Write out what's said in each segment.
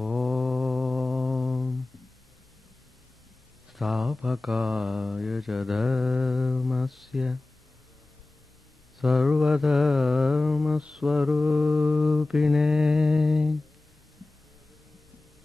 ॐ स्थापकाय च धर्मस्य सर्वधर्मस्वरूपिणे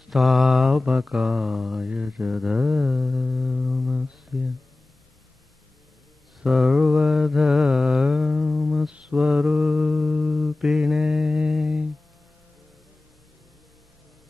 स्थापकाय च धर्मस्य सर्वधर्मस्वरूपिणे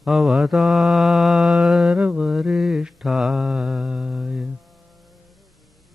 अवतारवरिष्ठाय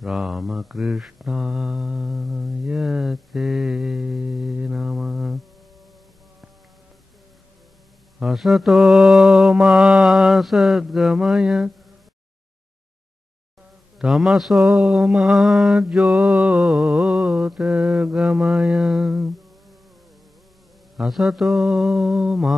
रामकृष्णाय ते नमः। असतो मा सद्गमय तमसो मा ज्योतिर्गमय असतो मा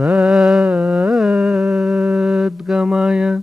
सद्गमय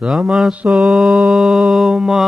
तमसो मा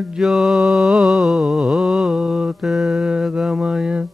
ज्योतिर्गमय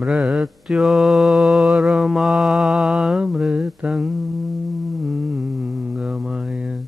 मृत्योर्मामृतङ्गमय।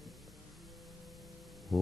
ॐ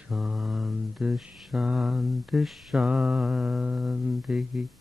शान्ति शान्ति शान्तिः।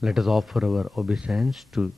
Let us offer our obeisance to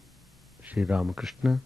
Sri Ramakrishna,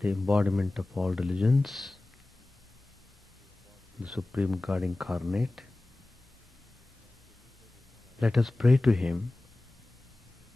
the embodiment of all religions, the Supreme God incarnate. Let us pray to Him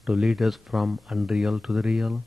to lead us from unreal to the real,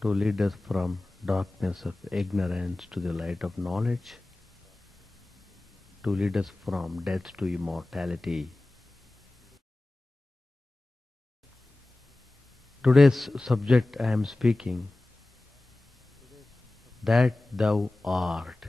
to lead us from darkness of ignorance to the light of knowledge, to lead us from death to immortality. Today's subject I am speaking, that thou art.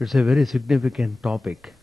It's a very significant topic.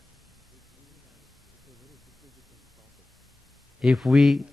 If we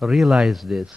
realize this,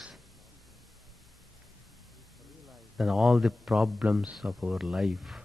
then all the problems of our life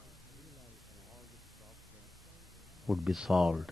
would be solved.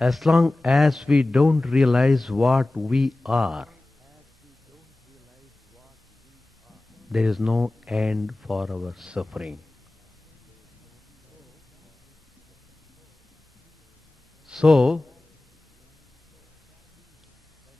As long as we don't realize what we are, there is no end for our suffering. So,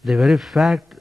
the very fact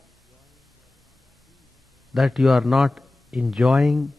that you are not enjoying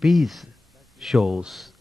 peace shows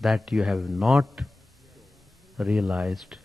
that you have not realized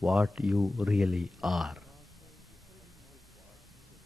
what you really are.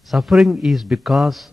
Suffering is because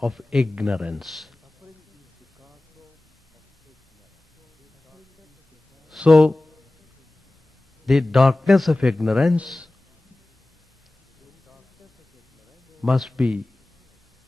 of ignorance. So, the darkness of ignorance must be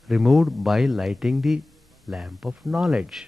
removed by lighting the lamp of knowledge.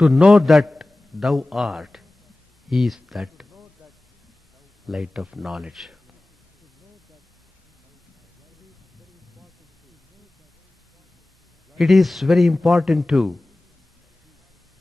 To know that thou art is that light of knowledge. It is very important to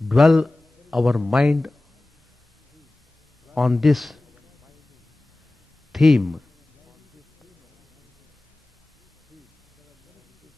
dwell our mind on this theme.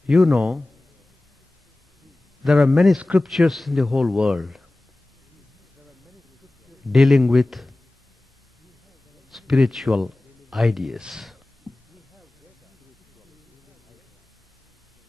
You know, there are many scriptures in the whole world dealing with spiritual ideas.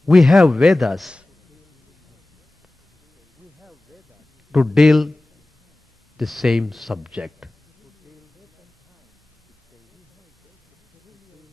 We have Vedas to deal the same subject.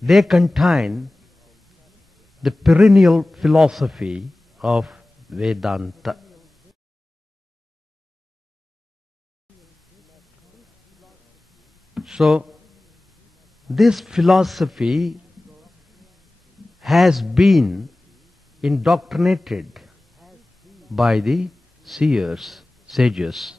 They contain the perennial philosophy of Vedanta. So, this philosophy has been indoctrinated by the seers, sages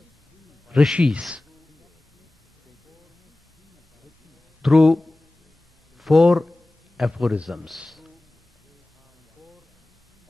rishis through four aphorisms.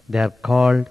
They are called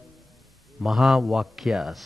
Mahavakyas,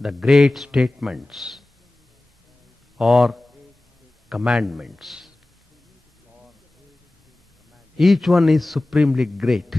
the great statements or commandments. Each one is supremely great.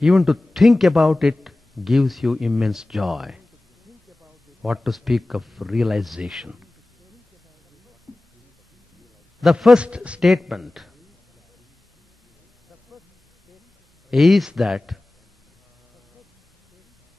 Even to think about it gives you immense joy. What to speak of realization. The first statement is that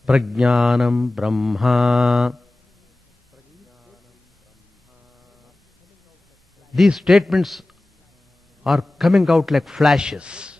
Prajnanam Brahma. These statements are coming out like flashes.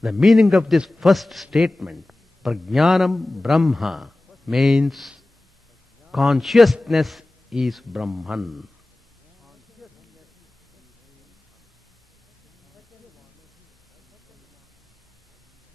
The meaning of this first statement, Prajnanam Brahma, means consciousness is Brahman.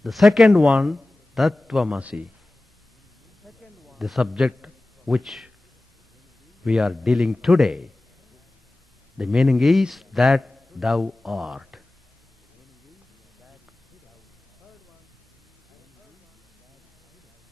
The second one, Tattvamasi, the subject which we are dealing today. The meaning is that thou art.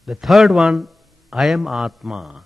The third one, Ayam Atma.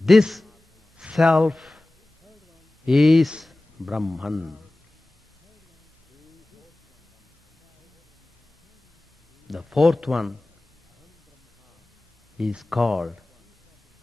This self is Brahman. The fourth one is called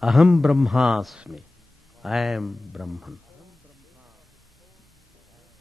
Aham Brahmasmi. I am Brahman.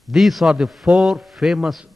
These are the four famous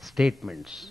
statements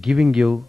giving you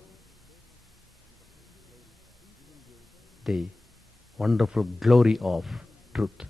the wonderful glory of truth.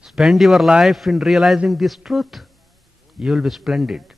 Spend your life in realizing this truth, you will be splendid.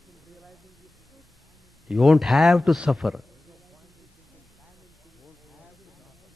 You won't have to suffer.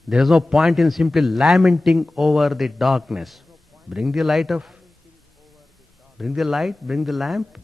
There is no point in simply lamenting over the darkness. Bring the light of, bring the light, bring the lamp.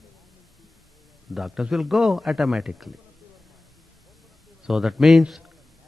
Darkness will go automatically. So that means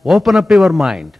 open up your mind.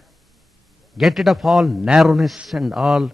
Get rid of all narrowness and all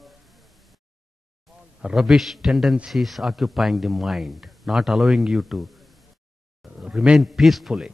rubbish tendencies occupying the mind, not allowing you to remain peacefully.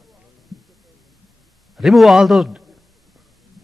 Remove all those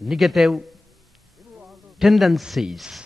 negative tendencies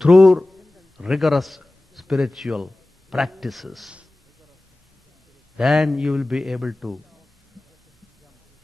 through rigorous spiritual practices. Then you will be able to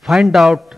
find out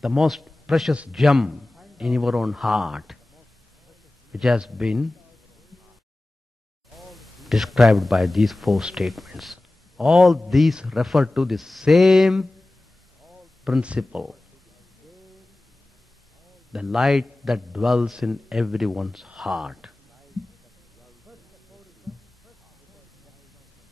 the most precious gem in your own heart, which has been described by these four statements. All these refer to the same principle the light that dwells in everyone's heart.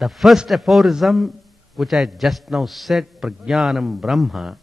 The first aphorism, which I just now said, Prajnanam Brahma,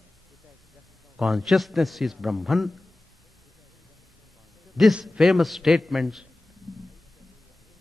consciousness is Brahman. This famous statement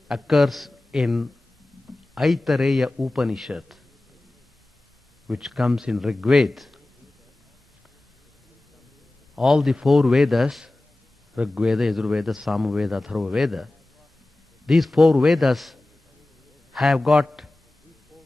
occurs in Aitareya Upanishad, which comes in Rigved. All the four Vedas, Rigveda, Yajurveda, Samaveda, Atharvaveda, these four Vedas have got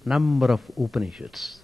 number of Upanishads,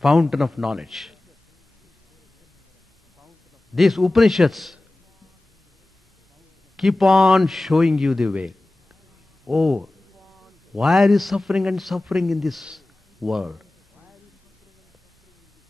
fountain of knowledge. These Upanishads keep on showing you the way. Oh, why are you suffering and suffering in this world?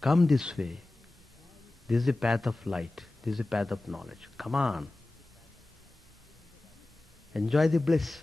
Come this way. This is the path of light. This is the path of knowledge. Come on. Enjoy the bliss.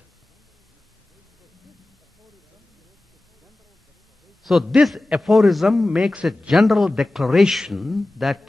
So this aphorism makes a general declaration that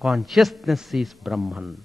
consciousness is Brahman.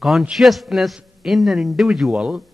Consciousness in an individual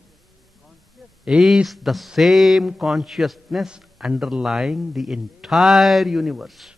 is the same consciousness underlying the entire universe.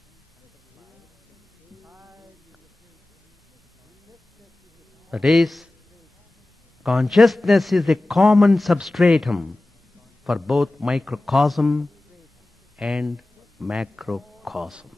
That is, consciousness is a common substratum for both microcosm and macrocosm.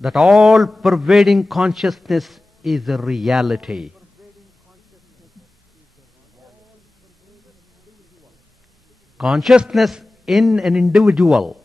That all pervading consciousness is a reality. Consciousness in an individual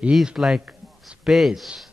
is like space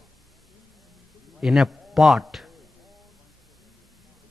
in a pot,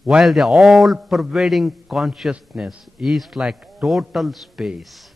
while the all pervading consciousness is like total space.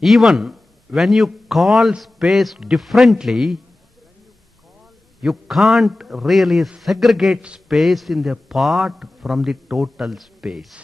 Even when you call space differently, you can't really segregate space in the part from the total space.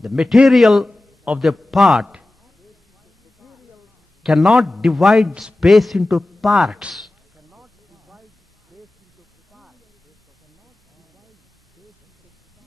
The material of the pot cannot divide space into parts.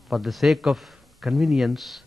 For the sake of convenience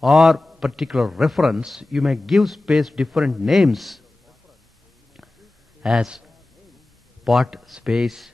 or particular reference, you may give space different names as pot space,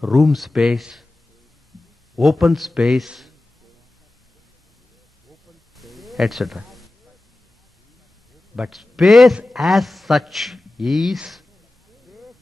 room space, open space, etc. But space as such is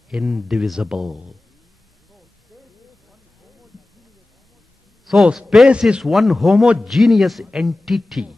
indivisible. So space is one homogeneous entity.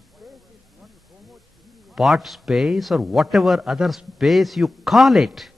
Part space or whatever other space you call it.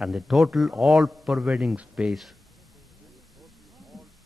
And the total all pervading space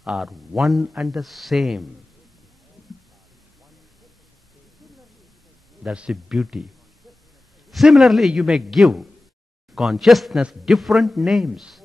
are one and the same. That's the beauty. Similarly, you may give consciousness different names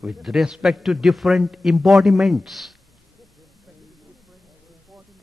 with respect to different embodiments.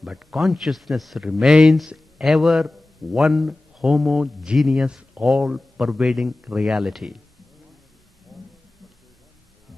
But consciousness remains ever one homogeneous, all pervading reality.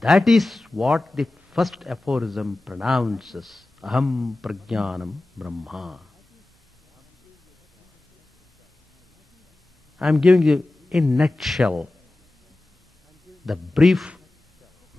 That is what the first aphorism pronounces Aham Prajnanam Brahma. I am giving you in nutshell the brief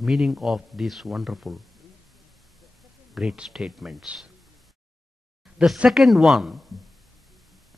meaning of these wonderful great statements. The second one,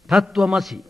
Tattvamasi.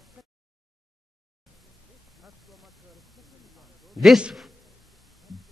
This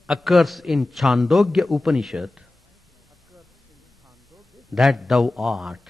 occurs in Chandogya Upanishad that thou art.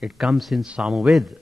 It comes in Samaved.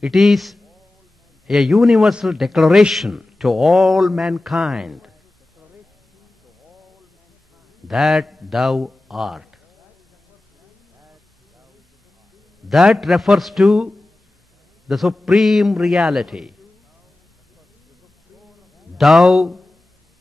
It is a universal declaration to all mankind that thou art. That refers to the supreme reality. Thou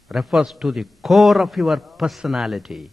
refers to the core of your personality.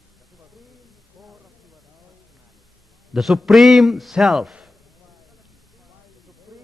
The supreme self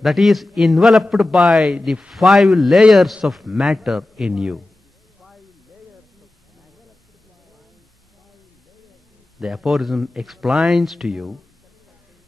that is enveloped by the five layers of matter in you. The aphorism explains to you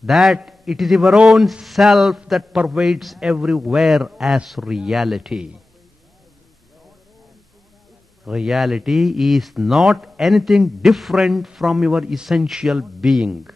that it is your own self that pervades everywhere as reality. Reality is not anything different from your essential being.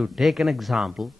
To take an example,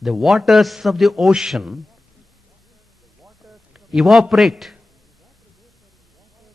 the waters of the ocean evaporate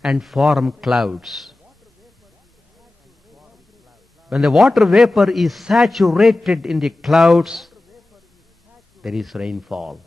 and form clouds. When the water vapor is saturated in the clouds, there is rainfall.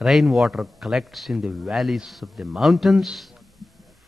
Rainwater collects in the valleys of the mountains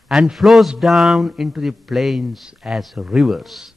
and flows down into the plains as rivers.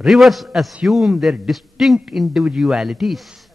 Rivers assume their distinct individualities.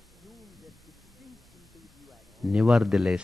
Nevertheless,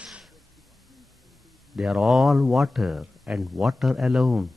they are all water and water alone.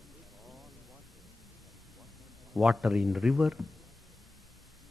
Water in river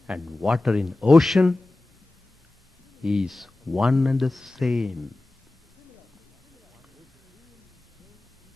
and water in ocean is one and the same.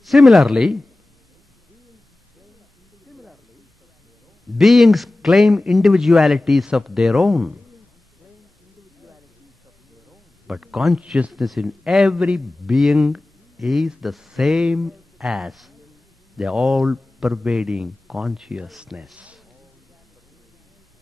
Similarly, beings claim individualities of their own. But consciousness in every being is the same as the all pervading consciousness.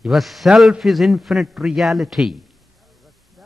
Your self is infinite reality.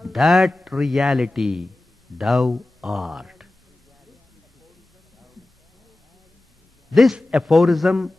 That reality thou art. This aphorism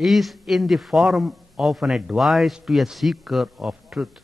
is in the form of an advice to a seeker of truth.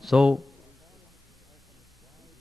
So,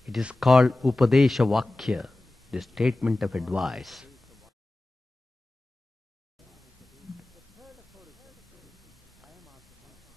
it is called Upadesha Vakya, the statement of advice.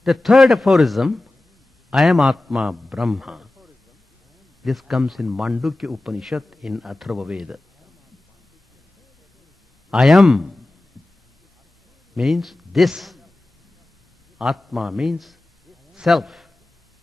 The third aphorism, Ayam Atma Brahma. This comes in Mandukya Upanishad in Atharva Veda. Ayam means this. Atma means self.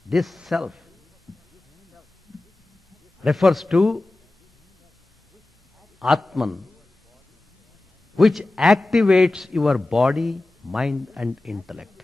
This self refers to Atman, which activates your body, mind, and intellect.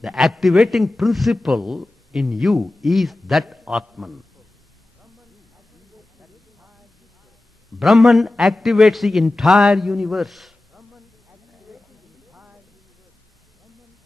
The activating principle in you is that Atman. Brahman activates the entire universe.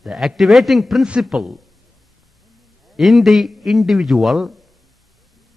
The activating principle in the individual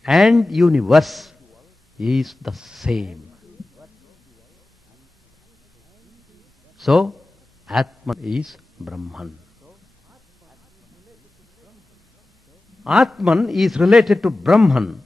and universe is the same. So, Atman is Brahman. Atman is related to Brahman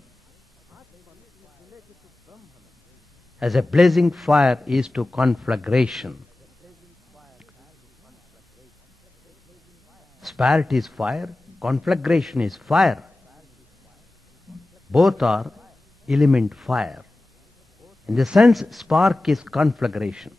as a blazing fire is to conflagration. Spirit is fire, conflagration is fire. Both are element fire. In the sense, spark is conflagration.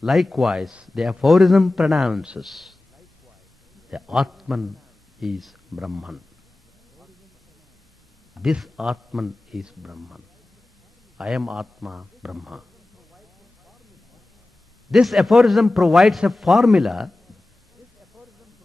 Likewise, the aphorism pronounces the Atman is Brahman. This Atman is Brahman. Ayam Atma Brahma. This aphorism provides a formula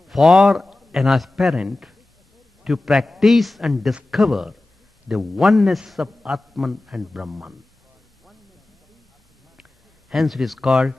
for an aspirant to practice and discover the oneness of Atman and Brahman. Hence it is called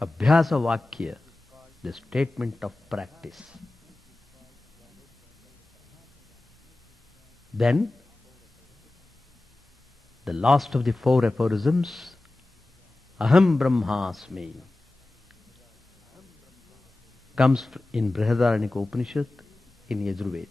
Abhyasa Vakya, the statement of practice. Then, the last of the four aphorisms, Aham Brahmasmi, comes in Brihadaranyaka Upanishad in Yajurveda.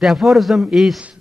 The aphorism is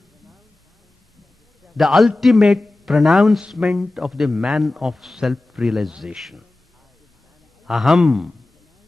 the ultimate pronouncement of the man of self-realization. Aham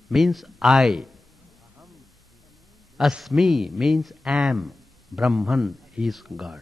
means I. Asmi means am. Brahman is God.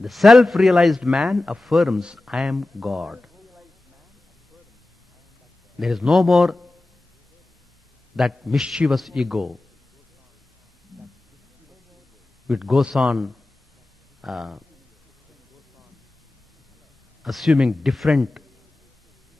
The self-realized man affirms, I am God. There is no more that mischievous ego which goes on uh, assuming different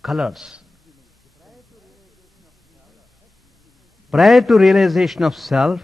colors. Prior to realization of self,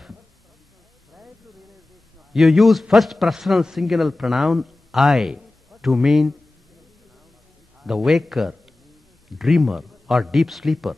you use first personal singular pronoun I to mean the waker, dreamer, or deep sleeper.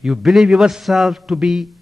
You believe yourself to be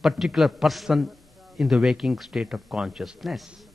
particular person in the waking state of consciousness.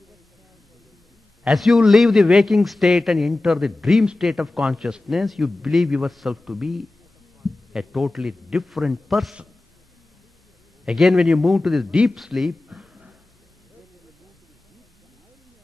As you leave the waking state and enter the dream state of consciousness, you believe yourself to be a totally different person. Again, when you move to this deep sleep,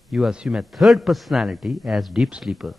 you assume a third personality as deep sleeper.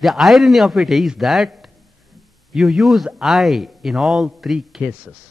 The irony of it is that you use I in all three cases.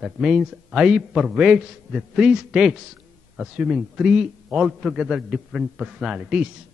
That means I pervades the three states assuming three altogether different personalities.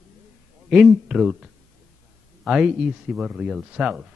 In truth, I is your real self.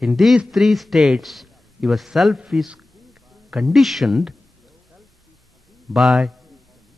In these three states, your self is conditioned by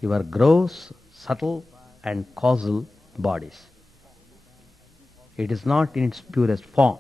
your gross, subtle, and causal bodies. It is not in its purest form.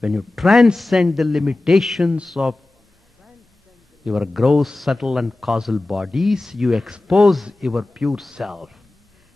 When you transcend the limitations of your gross, subtle, and causal bodies, you expose your pure self.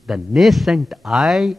The nascent I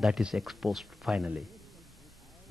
that is exposed finally.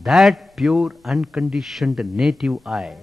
That pure, unconditioned native I,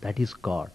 that is God.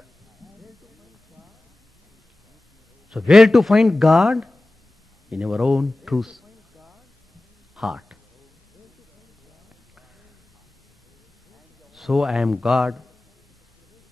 So, where to find God? In our own truth heart. So, I am God.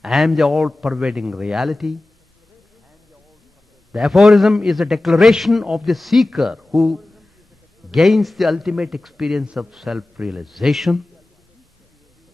I am the all pervading reality. The aphorism is a declaration of the seeker who gains the ultimate experience of self-realization.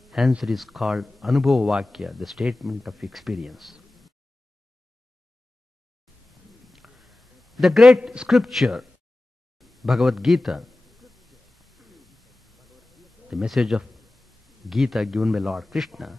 Hence it is called Anubhava Vakya, the statement of experience. The great scripture, Bhagavad Gita, the message of Gita given by Lord Krishna,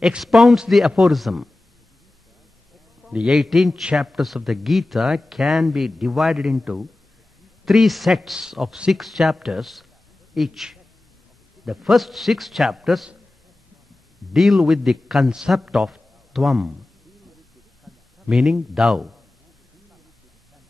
expounds the aphorism. The 18 chapters of the Gita can be divided into three sets of six chapters each. The first six chapters deal with the concept of Tvam, meaning thou.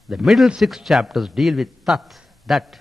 The middle six chapters deal with Tat, that.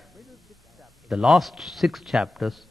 The last six chapters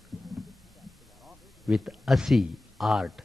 with Asi, art,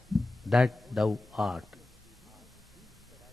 that thou art.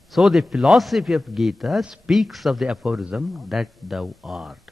So the philosophy of Gita speaks of the aphorism that thou art.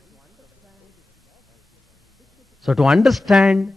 So to understand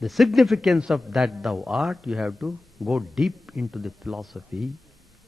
the significance of that thou art, you have to go deep into the philosophy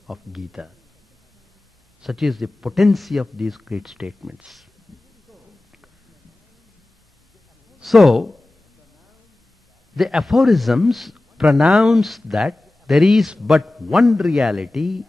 of Gita. Such is the potency of these great statements. So, the aphorisms pronounce that there is but one reality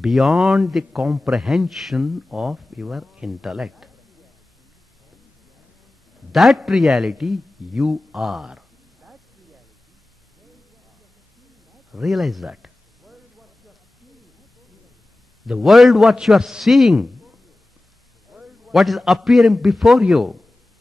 beyond the comprehension of your intellect. That reality you are. Realize that. The world what you are seeing, what is appearing before you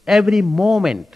every moment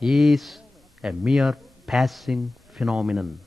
is a mere passing phenomenon.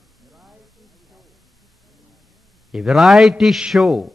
A variety show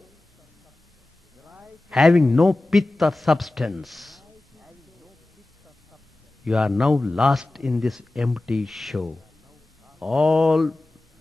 having no pith or substance. You are now lost in this empty show. All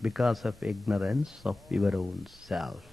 because of ignorance of your own self.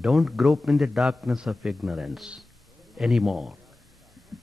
Don't grope in the darkness of ignorance anymore.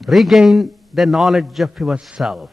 Regain the knowledge of yourself.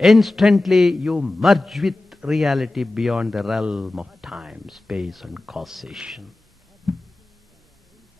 Instantly you merge with reality beyond the realm of time, space, and causation.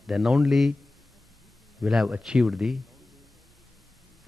Then only will have achieved the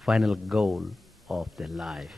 final goal of the life.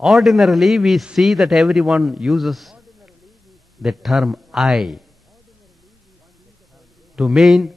Ordinarily, we see that everyone uses the term I to mean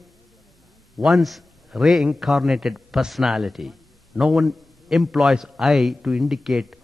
one's reincarnated personality. No one employs I to indicate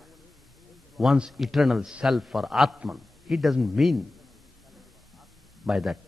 one's eternal self or Atman. It doesn't mean by that.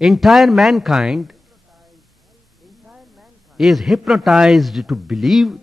Entire mankind is hypnotized to believe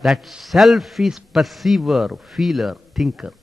that self is perceiver, feeler, thinker.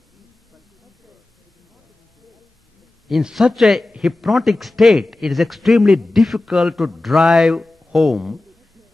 In such a hypnotic state, it is extremely difficult to drive home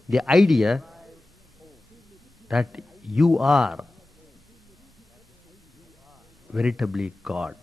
the idea that you are veritably God.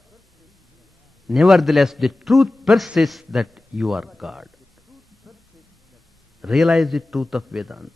Nevertheless, the truth persists that you are God. Realize the truth of Vedanta.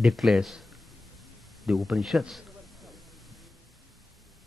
Declares the Upanishads.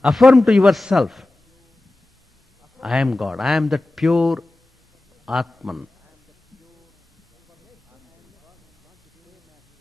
Affirm to yourself, I am God. I am that pure, Atman.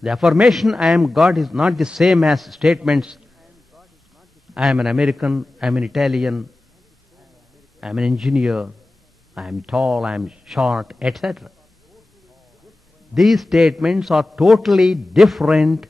The affirmation I am God is not the same as statements I am an American, I am an Italian, I am an engineer, I am tall, I am short, etc. These statements are totally different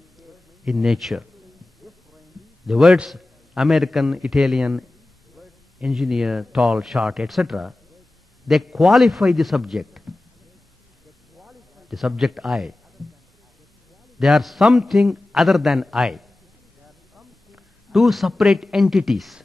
in nature. The words American, Italian, engineer, tall, short, etc., they qualify the subject. The subject I. They are something other than I. Two separate entities.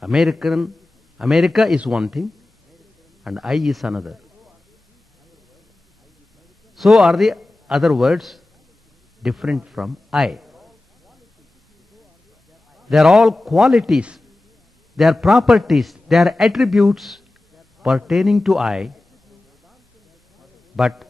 American, America is one thing and I is another. So are the other words different from I. They are all qualities, they are properties, they are attributes pertaining to I. But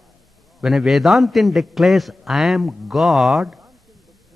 when a Vedantin declares I am God,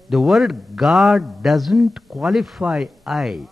the word God doesn't qualify I.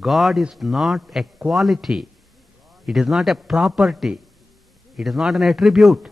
God is not a quality. It is not a property. It is not an attribute.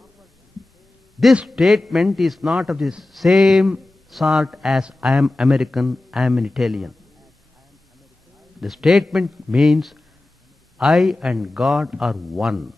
This statement is not of the same sort as I am American, I am an Italian. The statement means I and God are one.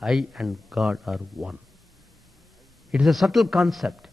I and God are one. It is a subtle concept.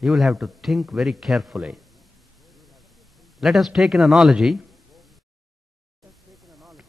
You will have to think very carefully. Let us take an analogy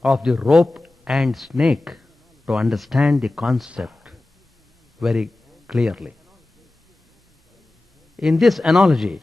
of the rope and snake to understand the concept very clearly. In this analogy,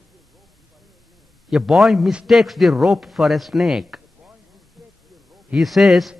a boy mistakes the rope for a snake. He says,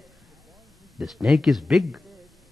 the snake is big,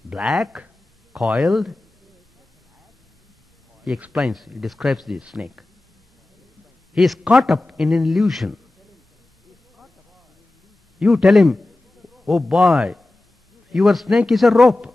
black, coiled. He explains, he describes the snake. He is caught up in an illusion. You tell him, oh boy, your snake is a rope.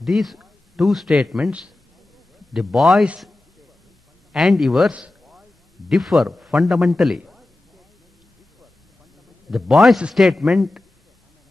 These two statements, the boy's and yours, differ fundamentally. The boy's statement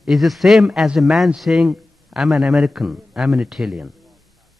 is the same as a man saying, I'm an American, I'm an Italian,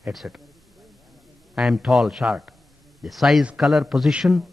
etc. I am tall, short. The size, color, position,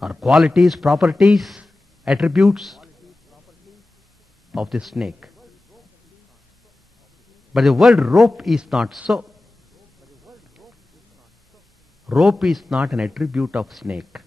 or qualities, properties, attributes of the snake. But the word rope is not so. Rope is not an attribute of snake.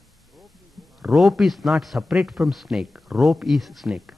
Rope is not separate from snake. Rope is snake.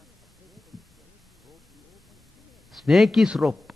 Snake is rope,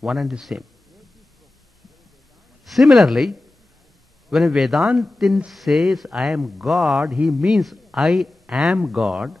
one and the same. Similarly, when a Vedantin says, I am God, he means I am God.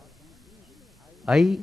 I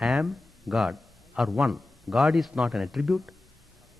am God, are one. God is not an attribute.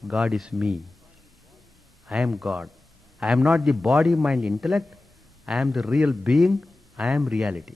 God is me. I am God. I am not the body, mind, intellect. I am the real being. I am reality.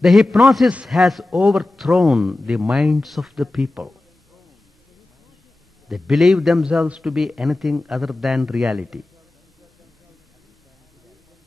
The hypnosis has overthrown the minds of the people. They believe themselves to be anything other than reality.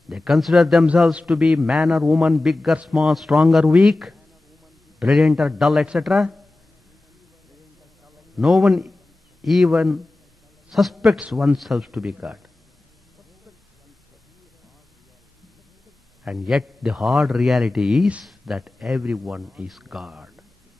They consider themselves to be man or woman, big or small, strong or weak, brilliant or dull, etc. No one even suspects oneself to be God. And yet the hard reality is that everyone is God.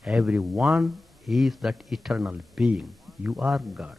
Everyone is that eternal being. You are God.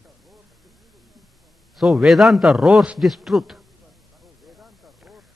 So Vedanta roars this truth,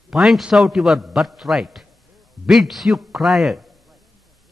points out your birthright, bids you cry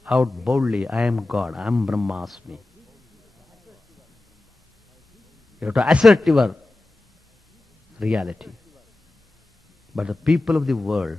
out boldly, I am God, I am Brahmasmi. You have to assert your reality. But the people of the world,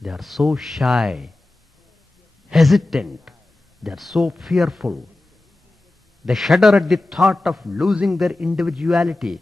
they are so shy, hesitant, they are so fearful. They shudder at the thought of losing their individuality.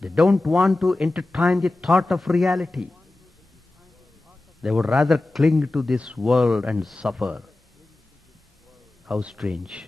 They don't want to entertain the thought of reality. They would rather cling to this world and suffer. How strange.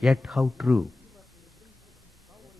Yet how true.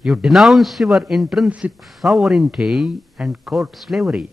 You denounce your intrinsic sovereignty and court slavery.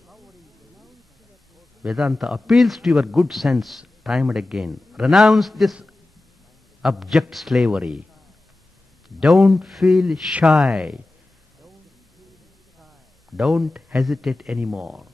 Vedanta appeals to your good sense time and again. Renounce this abject slavery. Don't feel shy. Don't hesitate anymore.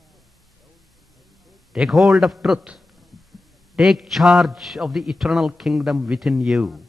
Take hold of truth. Take charge of the eternal kingdom within you.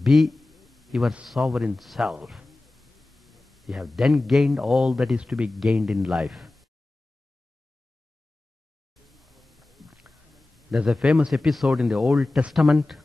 Be your sovereign self. You have then gained all that is to be gained in life. There's a famous episode in the Old Testament.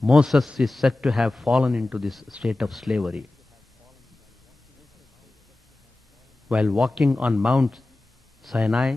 Moses is said to have fallen into this state of slavery. While walking on Mount Sinai,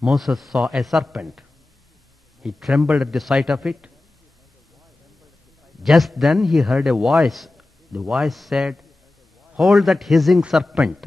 Moses saw a serpent. He trembled at the sight of it. Just then he heard a voice. The voice said, Hold that hissing serpent.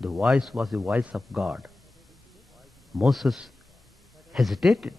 The voice was the voice of God. Moses hesitated.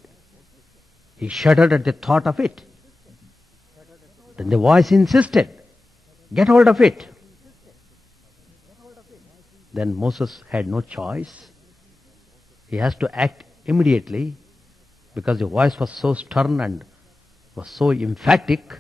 He shuddered at the thought of it. Then the voice insisted, Get hold of it. Then Moses had no choice. He has to act immediately because the voice was so stern and was so emphatic.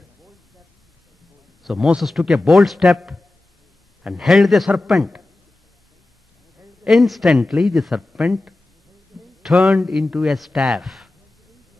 So Moses took a bold step and held the serpent. Instantly the serpent turned into a staff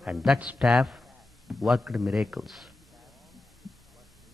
and that staff worked miracles.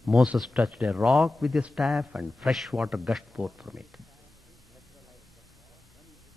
Moses touched a rock with the staff and fresh water gushed forth from it.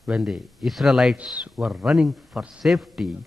When the Israelites were running for safety,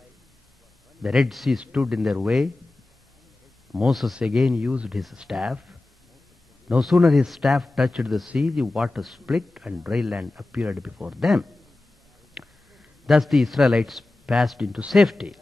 the Red Sea stood in their way. Moses again used his staff. No sooner his staff touched the sea, the water split and dry land appeared before them. Thus the Israelites passed into safety.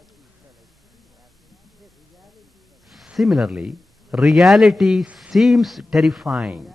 Similarly, reality seems terrifying.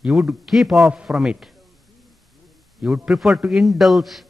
You would keep off from it. You would prefer to indulge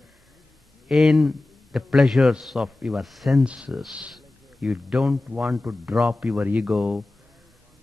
in the pleasures of your senses. You don't want to drop your ego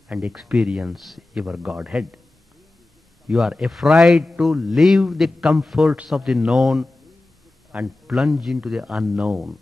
and experience your Godhead. You are afraid to leave the comforts of the known and plunge into the unknown.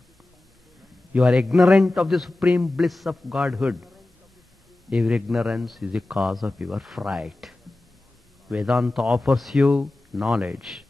You are ignorant of the supreme bliss of Godhood. Your ignorance is the cause of your fright. Vedanta offers you knowledge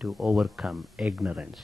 to overcome ignorance.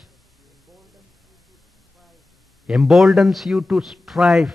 Emboldens you to strive,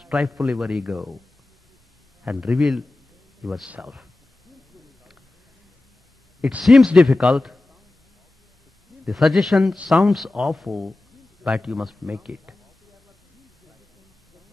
strive for your ego and reveal yourself. It seems difficult. The suggestion sounds awful, but you must make it.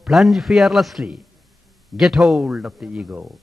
Plunge fearlessly. Get hold of the ego.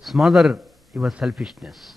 Smother your selfishness.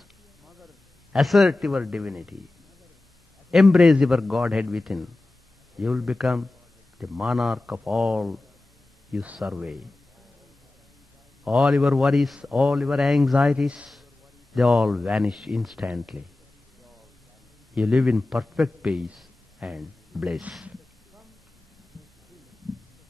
Assert your divinity. Embrace your Godhead within. You will become the monarch of all you survey. All your worries, all your anxieties, they all vanish instantly. You live in perfect peace and bliss.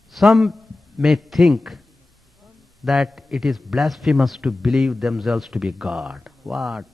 Some may think that it is blasphemous to believe themselves to be God. What?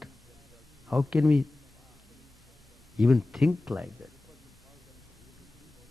How can we even think like that?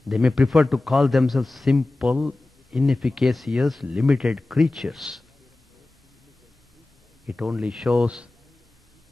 They may prefer to call themselves simple, inefficacious, limited creatures. It only shows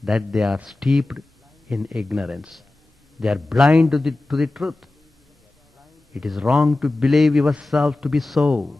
that they are steeped in ignorance. They are blind to the, to the truth. It is wrong to believe yourself to be so.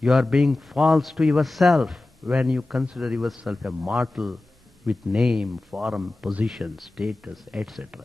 You are being false to yourself when you consider yourself a mortal with name, form, position, status, etc.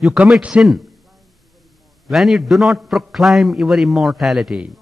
You commit sin when you do not proclaim your immortality,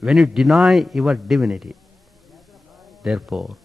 when you deny your divinity. Therefore,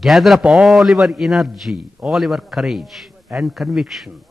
gather up all your energy, all your courage and conviction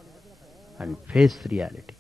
and face reality.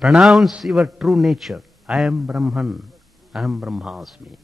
Pronounce your true nature. I am Brahman. Aham Brahmasmi.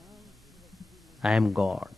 I am God.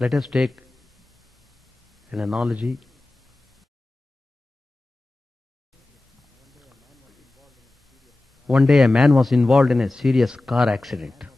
Let us take an analogy. One day a man was involved in a serious car accident.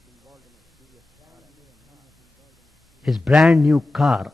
His brand new car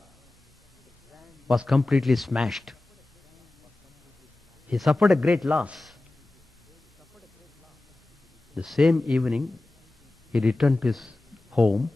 was completely smashed. He suffered a great loss. The same evening, he returned to his home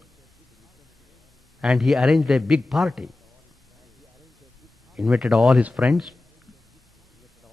and he arranged a big party. Invited all his friends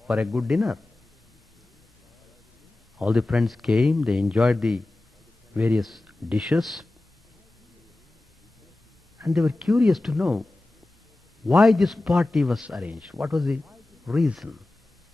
for a good dinner. All the friends came, they enjoyed the various dishes, and they were curious to know why this party was arranged. What was the reason?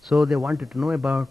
So they wanted to know about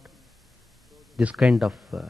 this kind of uh,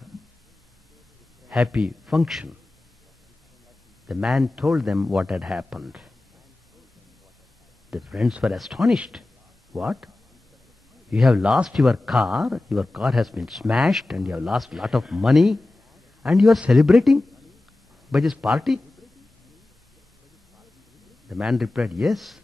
happy function. The man told them what had happened. The friends were astonished. What? You have lost your car, your car has been smashed, and you have lost a lot of money, and you are celebrating by this party? The man replied, Yes.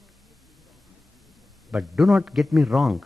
But do not get me wrong.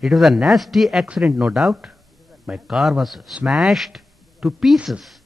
It was a nasty accident, no doubt. My car was smashed to pieces.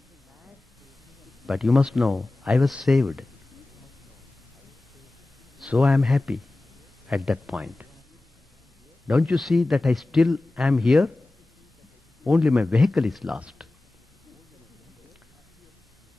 But you must know, I was saved. So I am happy at that point. Don't you see that I still am here? Only my vehicle is lost.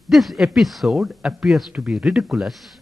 This episode appears to be ridiculous.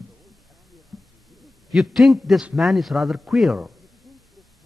You think this man is rather queer.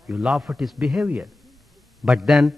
You laugh at his behavior. But then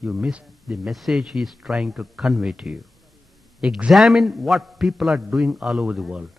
you miss the message he is trying to convey to you. Examine what people are doing all over the world.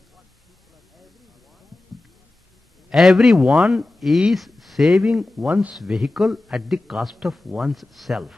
Everyone is saving one's vehicle at the cost of one's self.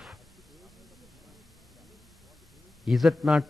Is it not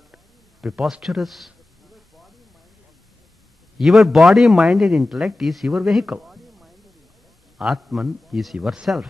preposterous? Your body, mind and intellect is your vehicle. Atman is yourself.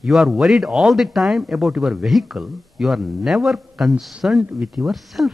You are worried all the time about your vehicle. You are never concerned with yourself.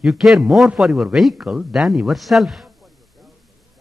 You care more for your vehicle than yourself.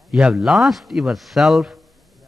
You have lost yourself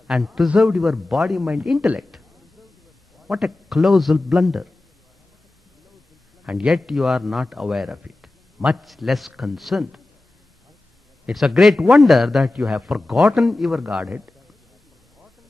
and preserved your body, mind, intellect. What a colossal blunder. And yet you are not aware of it, much less concerned. It's a great wonder that you have forgotten your Godhead.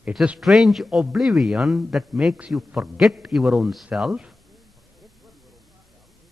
It's a strange oblivion that makes you forget your own self.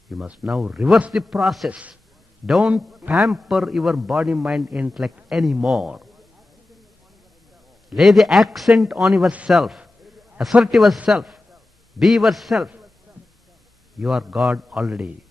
You must now reverse the process. Don't pamper your body, mind, intellect anymore. Lay the accent on yourself. Assert yourself. Be yourself. You are God already.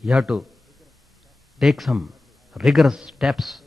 You have to take some rigorous steps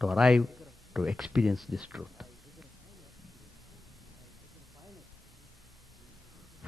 to arrive to experience this truth.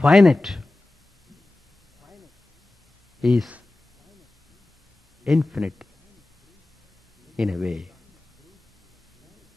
Finite is infinite in a way.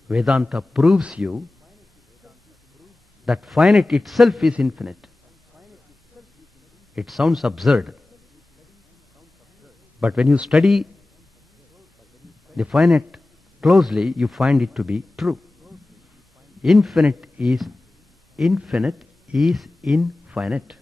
Vedanta proves you that finite itself is infinite. It sounds absurd. But when you study the finite closely, you find it to be true. Infinite is infinite is infinite.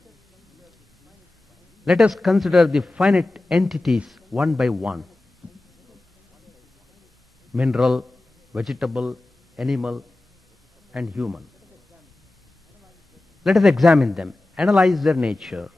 Let us consider the finite entities one by one. Mineral, vegetable, animal, and human. Let us examine them, analyze their nature.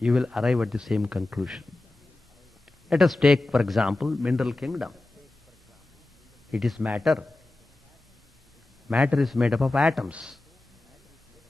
You will arrive at the same conclusion. Let us take, for example, mineral kingdom. It is matter. Matter is made up of atoms.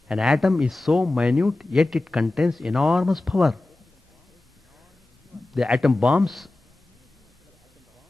An atom is so minute, yet it contains enormous power. The atom bombs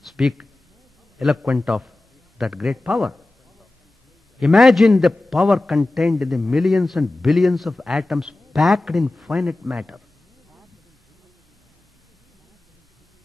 speak eloquent of that great power. Imagine the power contained in the millions and billions of atoms packed in finite matter.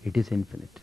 It is infinite.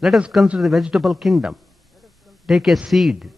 Let us consider the vegetable kingdom. Take a seed,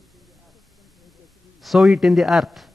sow it in the earth.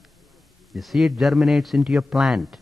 The seed germinates into a plant.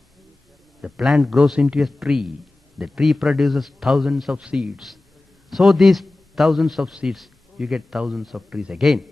The plant grows into a tree. The tree produces thousands of seeds. So these thousands of seeds, you get thousands of trees again.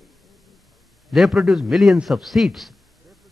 They produce millions of seeds.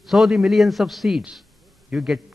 So the millions of seeds, you get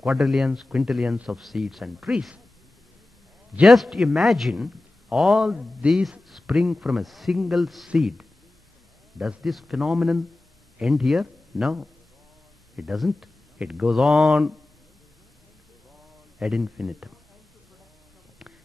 quadrillions, quintillions of seeds and trees. Just imagine all these spring from a single seed. Does this phenomenon end here? No. It doesn't. It goes on ad infinitum.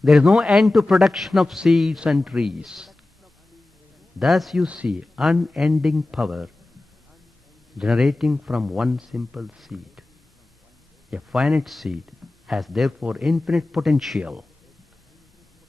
There is no end to production of seeds and trees. Thus you see unending power generating from one simple seed. A finite seed has therefore infinite potential,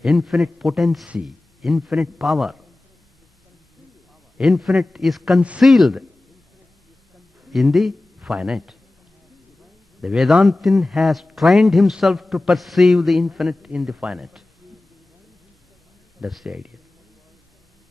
infinite potency, infinite power. Infinite is concealed in the finite. The Vedantin has trained himself to perceive the infinite in the finite. That's the idea.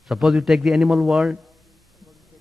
Suppose you take the animal world,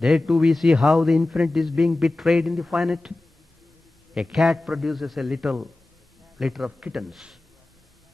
there too we see how the infinite is being betrayed in the finite. A cat produces a little litter of kittens.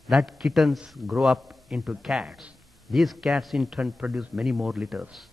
That kittens grow up into cats. These cats in turn produce many more litters.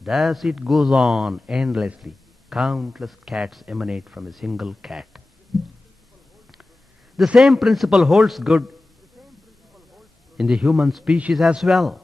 Thus it goes on endlessly. Countless cats emanate from a single cat. The same principle holds good in the human species as well.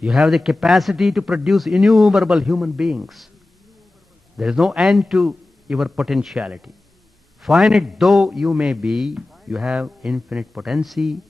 You have the capacity to produce innumerable human beings. There is no end to your potentiality. Finite though you may be, you have infinite potency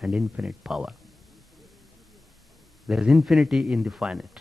and infinite power. There is infinity in the finite.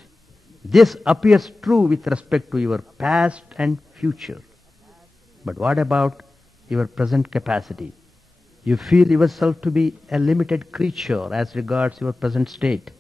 This appears true with respect to your past and future. But what about your present capacity? You feel yourself to be a limited creature as regards your present state.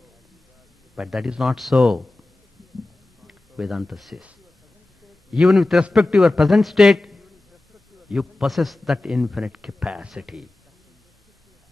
But that is not so, Vedanta says. Even with respect to your present state, you possess that infinite capacity,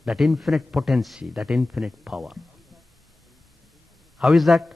that infinite potency, that infinite power. How is that?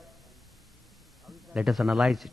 Let us analyze it.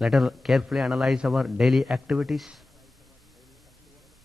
Let us carefully analyze our daily activities.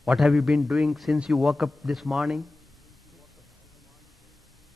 What have you been doing since you woke up this morning?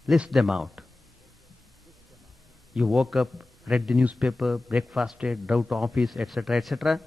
List them out. You woke up, read the newspaper, breakfasted, drove to office, etc., etc.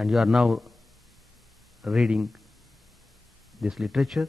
And you are now reading this literature.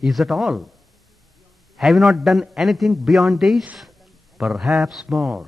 Is that all? Have you not done anything beyond this? Perhaps more.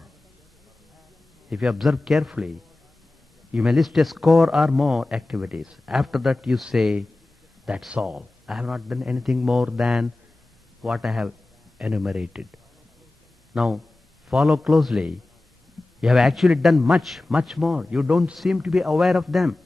If you observe carefully, you may list a score or more activities. After that you say, that's all. I have not done anything more than what I have enumerated. Now, follow closely. You have actually done much, much more. You don't seem to be aware of them.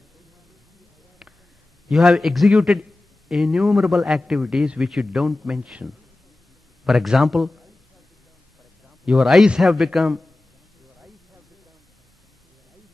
You have executed innumerable activities which you don't mention. For example, your eyes have become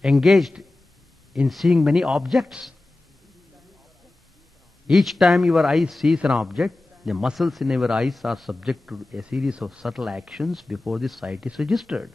engaged in seeing many objects. Each time your eye sees an object, the muscles in your eyes are subject to a series of subtle actions before the sight is registered.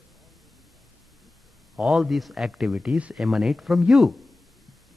All these activities emanate from you.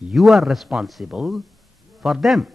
You are responsible for them.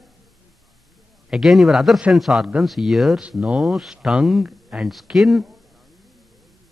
Again, your other sense organs, ears, nose, tongue, and skin,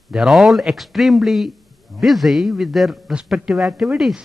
they are all extremely busy with their respective activities.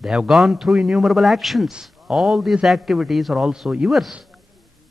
They have gone through innumerable actions. All these activities are also yours.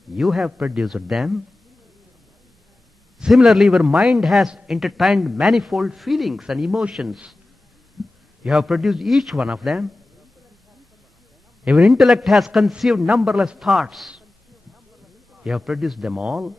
You have produced them. Similarly, your mind has entertained manifold feelings and emotions. You have produced each one of them. Your intellect has conceived numberless thoughts. You have produced them all.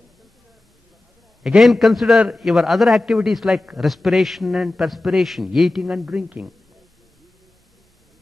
Again, consider your other activities like respiration and perspiration, eating and drinking,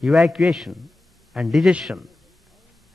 evacuation and digestion,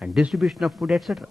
and distribution of food, etc.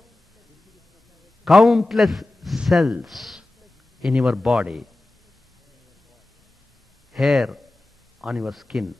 Countless cells in your body, hair on your skin,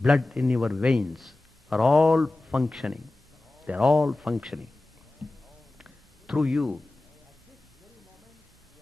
blood in your veins are all functioning. They are all functioning through you.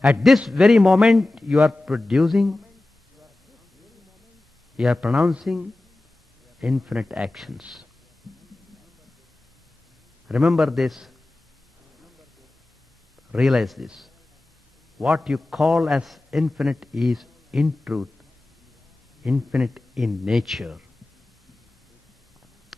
At this very moment, you are producing You are pronouncing infinite actions. Remember this. Realize this. What you call as infinite is in truth infinite in nature.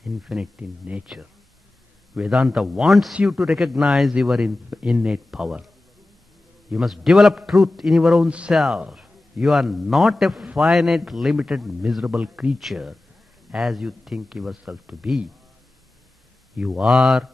Infinite in nature. Vedanta wants you to recognize your innate power. You must develop truth in your own self. You are not a finite, limited, miserable creature as you think yourself to be. You are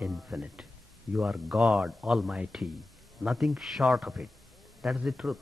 infinite. You are God Almighty. Nothing short of it. That is the truth.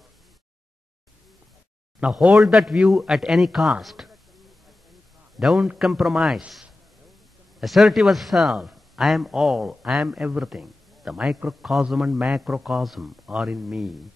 Now hold that view at any cost. Don't compromise. Assert yourself. I am all. I am everything. The microcosm and macrocosm are in me.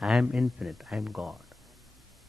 I am infinite. I am God.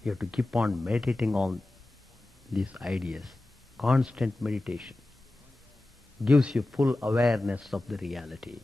You have to keep on meditating on these ideas. Constant meditation gives you full awareness of the reality.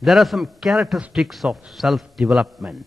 There are some characteristics of self-development.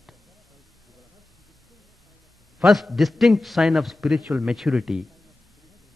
First distinct sign of spiritual maturity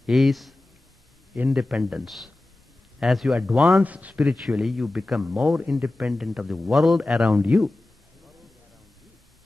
is independence. As you advance spiritually, you become more independent of the world around you.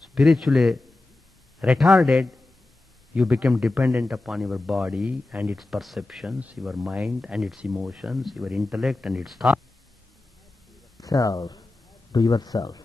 Spiritually retarded, you become dependent upon your body and its perceptions, your mind and its emotions, your intellect and its thoughts. Self to yourself.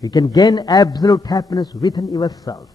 You can gain absolute happiness within yourself.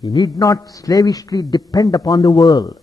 You need not slavishly depend upon the world.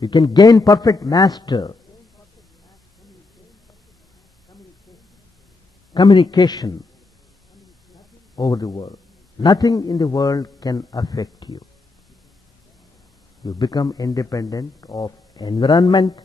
You can gain perfect master. Communication over the world. Nothing in the world can affect you. You become independent of environment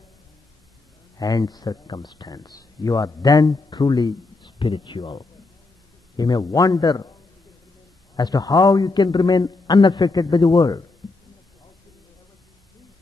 and circumstance. You are then truly spiritual. You may wonder as to how you can remain unaffected by the world.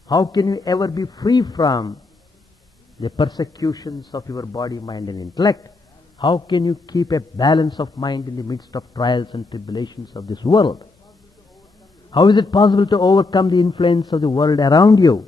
How can you ever be free from the persecutions of your body, mind and intellect? How can you keep a balance of mind in the midst of trials and tribulations of this world? How is it possible to overcome the influence of the world around you?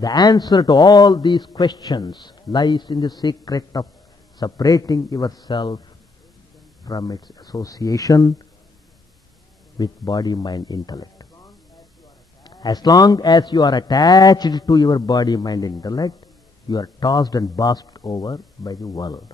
The answer to all these questions lies in the secret of separating yourself from its association with body, mind, intellect. As long as you are attached to your body, mind, intellect, you are tossed and busked over by the world.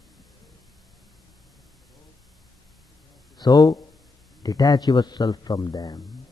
So, detach yourself from them.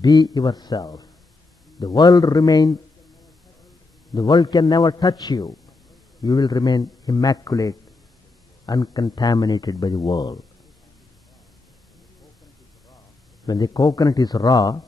Be yourself. The world remain, the world can never touch you. You will remain immaculate, uncontaminated by the world. When the coconut is raw,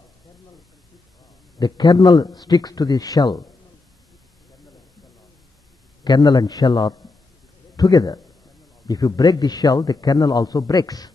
the kernel sticks to the shell. Kernel and shell are together. If you break the shell, the kernel also breaks.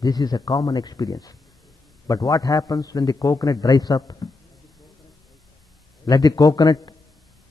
This is a common experience. But what happens when the coconut dries up? Let the coconut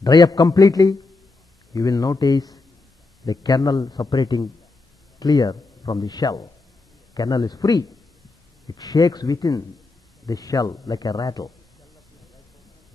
dry up completely. You will notice the kernel separating clear from the shell. Kernel is free. It shakes within the shell like a rattle.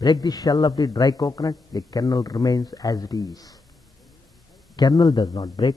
Break the shell of the dry coconut, the kernel remains as it is. Kernel does not break.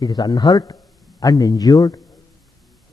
It is unhurt, uninjured.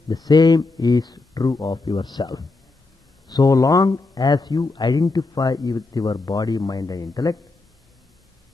The same is true of yourself. So long as you identify with your body, mind and intellect,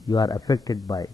you are affected by.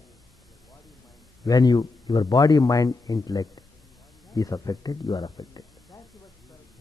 When you, your body, mind, intellect is affected, you are affected.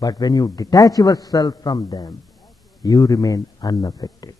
But when you detach yourself from them, you remain unaffected,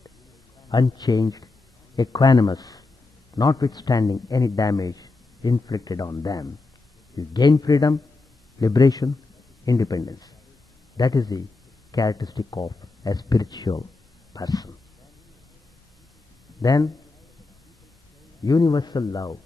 unchanged, equanimous, notwithstanding any damage inflicted on them. You gain freedom, liberation, independence. That is the characteristic of a spiritual person. Then, universal love.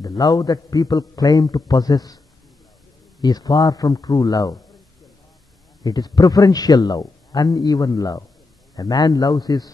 The love that people claim to possess is far from true love. It is preferential love uneven love. A man loves his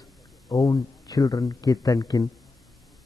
own children, kith and kin,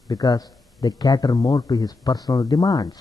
because they cater more to his personal demands,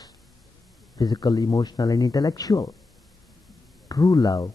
physical, emotional and intellectual. True love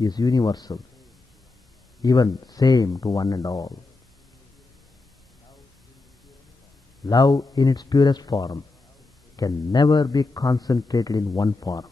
is universal, even same to one and all. Love in its purest form can never be concentrated in one form.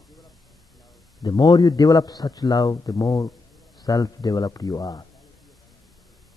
The more you develop such love, the more self-developed you are.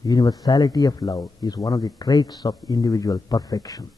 Universality of love is one of the traits of individual perfection.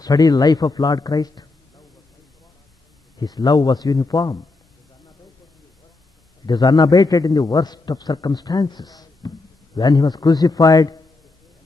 Study life of Lord Christ. His love was uniform. It was unabated in the worst of circumstances. When he was crucified,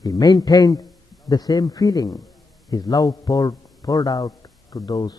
he maintained the same feeling. His love poured, poured out to those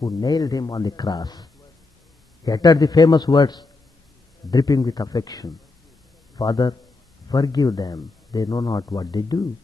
who nailed him on the cross. He uttered the famous words, dripping with affection. Father, forgive them. They know not what they do.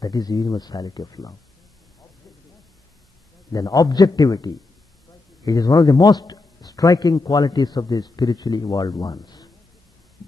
That is the universality of love. Then objectivity. It is one of the most striking qualities of the spiritually evolved ones.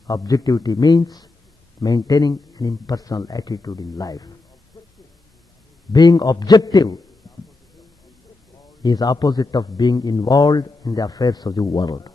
Objectivity means maintaining an impersonal attitude in life. Being objective is opposite of being involved in the affairs of the world.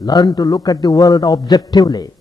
Learn to look at the world objectively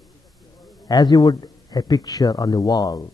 as you would a picture on the wall.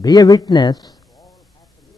Be a witness,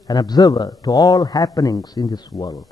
an observer to all happenings in this world.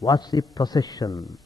Watch the procession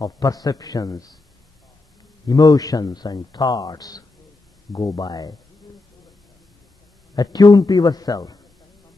of perceptions, emotions and thoughts go by. Attune to yourself.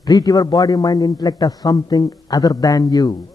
Treat your body, mind, intellect as something other than you.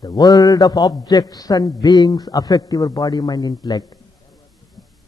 The world of objects and beings affect your body, mind, intellect,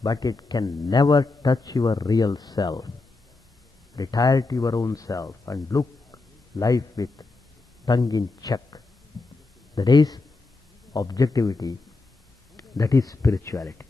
but it can never touch your real self. Retire to your own self and look life with tongue in check. That is objectivity. That is spirituality.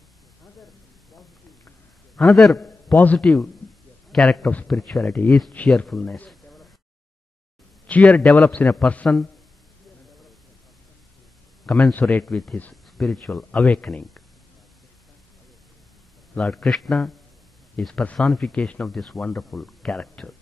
Another positive character of spirituality is cheerfulness. Cheer develops in a person commensurate with his spiritual awakening. Lord Krishna is personification of this wonderful character.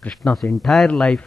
Krishna's entire life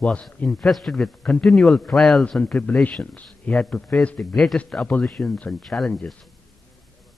was infested with continual trials and tribulations. He had to face the greatest oppositions and challenges.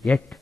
Yet,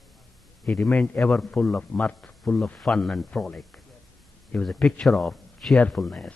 he remained ever full of mirth, full of fun and frolic. He was a picture of cheerfulness.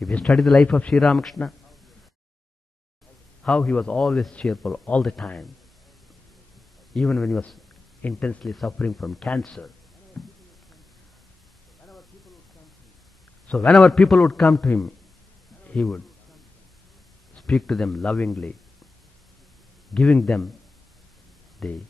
If you study the life of Sri Ramakrishna, how he was always cheerful all the time, even when he was intensely suffering from cancer. So whenever people would come to him, he would speak to them lovingly, giving them the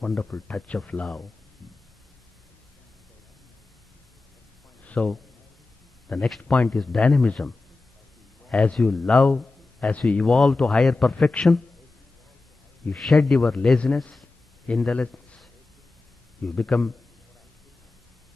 wonderful touch of love. So the next point is dynamism. As you love, as you evolve to higher perfection, you shed your laziness, indolence, you become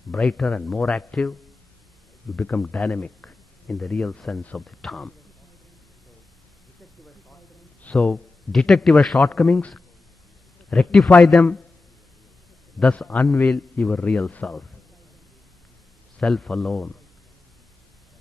brighter and more active, you become dynamic in the real sense of the term. So, detect your shortcomings, rectify them, thus unveil your real self. Self alone,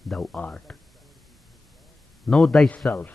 thou art. Know thyself.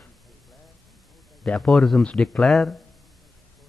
The aphorisms declare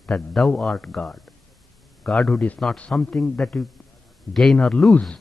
that thou art God. Godhood is not something that you gain or lose.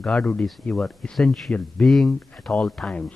Godhood is your essential being at all times.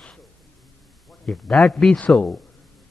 If that be so,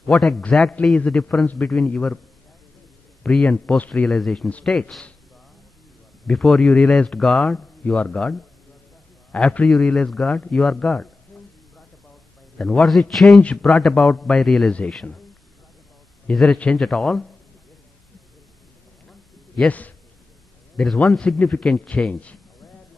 what exactly is the difference between your pre and post realization states? Before you realized God, you are God. After you realize God, you are God. Then what is the change brought about by realization? Is there a change at all? Yes, there is one significant change.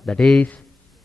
That is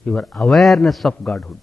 your awareness of Godhood.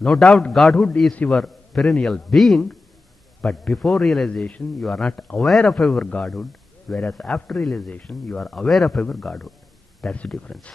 No doubt Godhood is your perennial being, but before realization you are not aware of your Godhood, whereas after realization you are aware of your Godhood. That's the difference.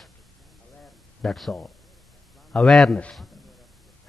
That's all. Awareness.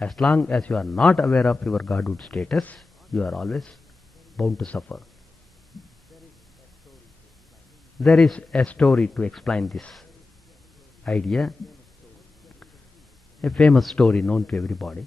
As long as you are not aware of your Godhood status, you are always bound to suffer. There is a story to explain this idea. A famous story known to everybody.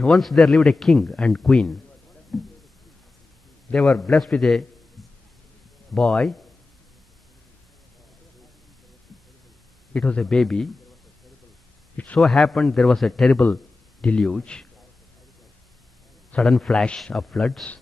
Once there lived a king and queen. They were blessed with a boy. It was a baby. It so happened there was a terrible deluge, sudden flash of floods.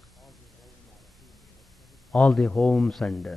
All the homes and uh,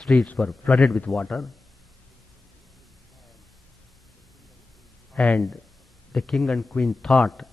streets were flooded with water. And the king and queen thought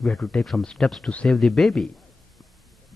we have to take some steps to save the baby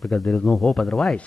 because there is no hope otherwise.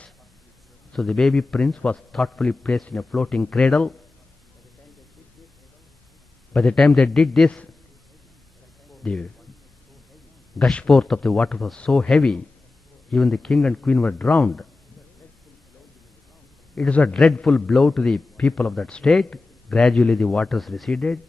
So the baby prince was thoughtfully placed in a floating cradle. By the time they did this, the gush forth of the water was so heavy, even the king and queen were drowned. It was a dreadful blow to the people of that state. Gradually the waters receded.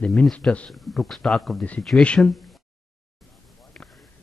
The ministers took stock of the situation.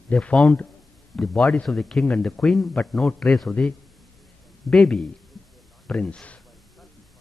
They found the bodies of the king and the queen, but no trace of the baby prince.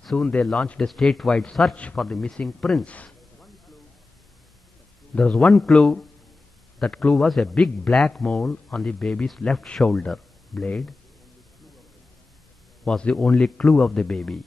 Soon they launched a statewide search for the missing prince. There was one clue. That clue was a big black mole on the baby's left shoulder blade. Was the only clue of the baby.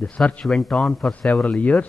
The search went on for several years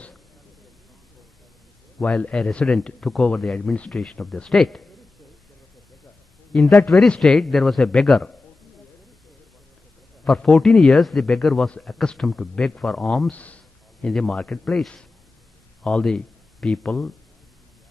while a resident took over the administration of the state. In that very state, there was a beggar. For 14 years, the beggar was accustomed to beg for alms in the marketplace. All the people,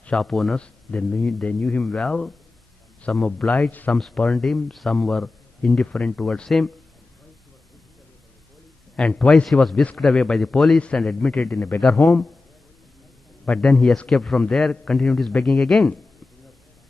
shop owners, they knew, they knew him well. Some obliged, some spurned him, some were indifferent towards him. And twice he was whisked away by the police and admitted in a beggar home. But then he escaped from there, continued his begging again.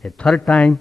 A third time,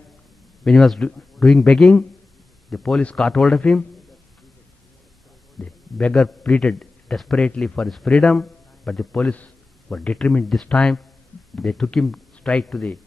when he was do, doing begging, the police caught hold of him. The beggar pleaded desperately for his freedom, but the police were determined this time. They took him straight to the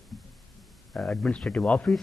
uh, administrative office.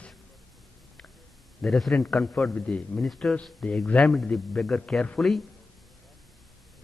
The resident conferred with the ministers. They examined the beggar carefully.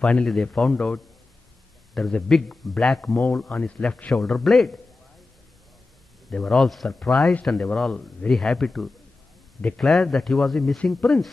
Finally, they found out there was a big black mole on his left shoulder blade. They were all surprised and they were all very happy to declare that he was a missing prince.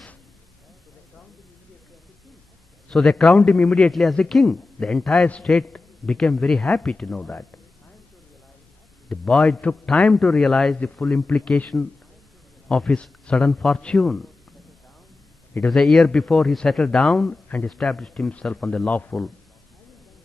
So they crowned him immediately as a king. The entire state became very happy to know that. The boy took time to realize the full implication of his sudden fortune. It was a year before he settled down and established himself on the lawful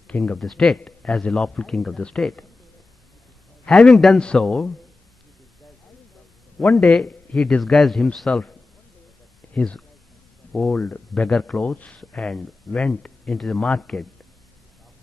king of the state, as the lawful king of the state. Having done so, one day he disguised himself, his old beggar clothes, and went into the market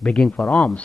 begging for alms.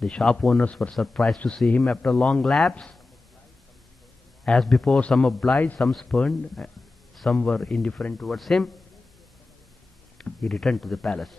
The shop owners were surprised to see him after a long lapse. As before, some obliged, some spurned, some were indifferent towards him. He returned to the palace.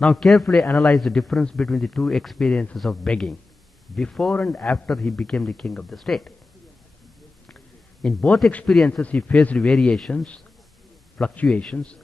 Now carefully analyze the difference between the two experiences of begging, before and after he became the king of the state. In both experiences he faced variations, fluctuations,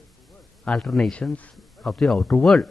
alternations of the outer world.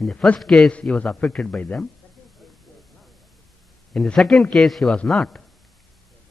In the first case he was affected by them. In the second case he was not.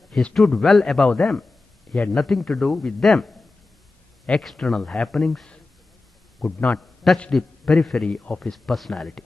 He stood well above them. He had nothing to do with them. External happenings could not touch the periphery of his personality.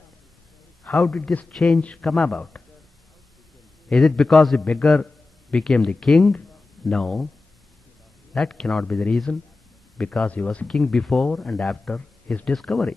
How did this change come about? Is it because the beggar became the king? No. That cannot be the reason. Because he was king before and after his discovery.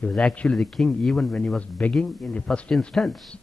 He was actually the king even when he was begging in the first instance.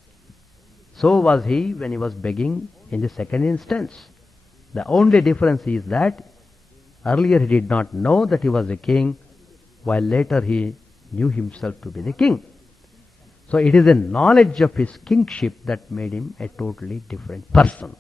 So was he when he was begging in the second instance. The only difference is that earlier he did not know that he was the king while later he knew himself to be the king. So it is the knowledge of his kingship that made him a totally different person.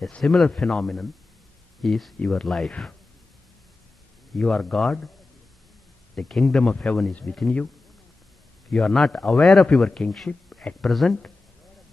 A similar phenomenon is your life. You are God. The kingdom of heaven is within you. You are not aware of your kingship at present.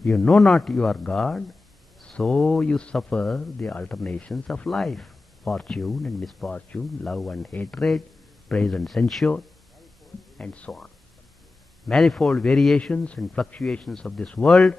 You know not you are God. so you suffer the alternations of life fortune and misfortune, love and hatred, praise and censure, and so on. Manifold variations and fluctuations of this world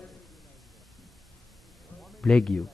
plague you.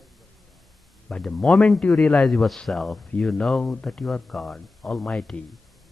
But the moment you realize yourself, you know that you are God, Almighty.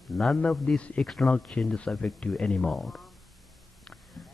None of these external changes affect you anymore.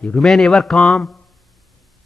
You remain ever calm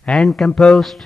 and composed.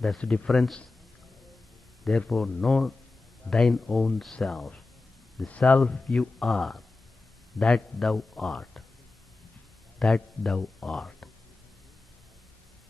That's the difference. Therefore, know thine own self. The self you are, that thou art. That thou art.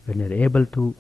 When you're able to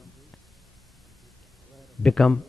become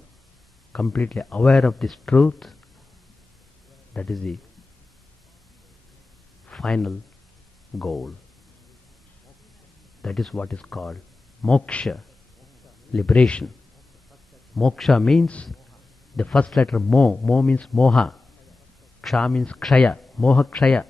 completely aware of this truth, that is the final goal. That is what is called moksha, liberation. Moksha means the first letter mo. Mo means moha. Ksha means kshaya. Moha kshaya.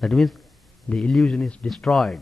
That means the illusion is destroyed.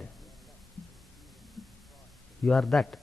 You are that.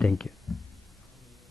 Thank you.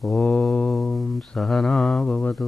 ॐ सहना भवतु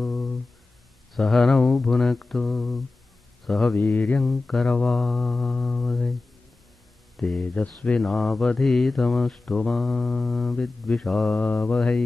सहनौ भुनक्तु सह वीर्यङ्करवावहै तेजस्विनावधीतमस्तुमा विद्विषावहै।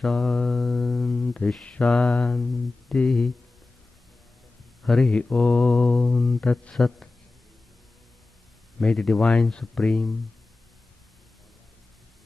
शांति शांति हरिः ॐ तत्सत्। May the divine supreme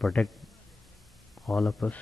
protect all of us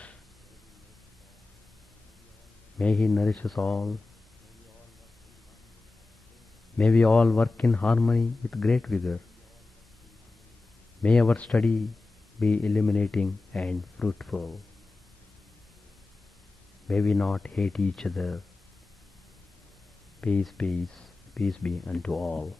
may he nourish all May we all work in harmony with great vigor. May our study be illuminating and fruitful. May we not hate each other. Peace, peace, peace be unto all.